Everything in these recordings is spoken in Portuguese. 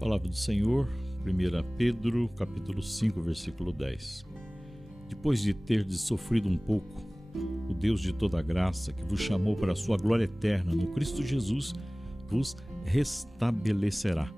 Palavra do Senhor, 1 Pedro, capítulo 5, versículo 10. Depois de ter sofrido um pouco, o Deus de toda graça, que vos chamou para a sua glória eterna no Cristo Jesus, vos restabelecerá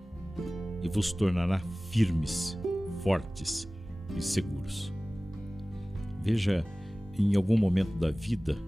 e vos tornará firmes, fortes e seguros. Veja, em algum momento da vida,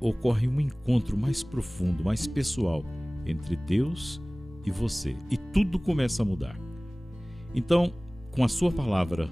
ocorre um encontro mais profundo, mais pessoal entre Deus e você, e tudo começa a mudar. Então, com a sua palavra,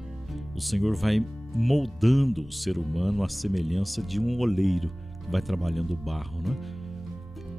o Senhor vai moldando o ser humano à semelhança de um oleiro que vai trabalhando o barro, né?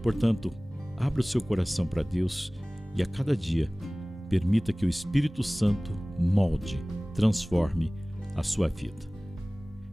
Portanto, abra o seu coração para Deus e a cada dia permita que o Espírito Santo molde, transforme a sua vida.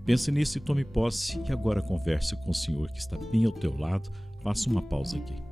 Pense nisso e tome posse e agora converse com o Senhor que está bem ao teu lado. Faça uma pausa aqui.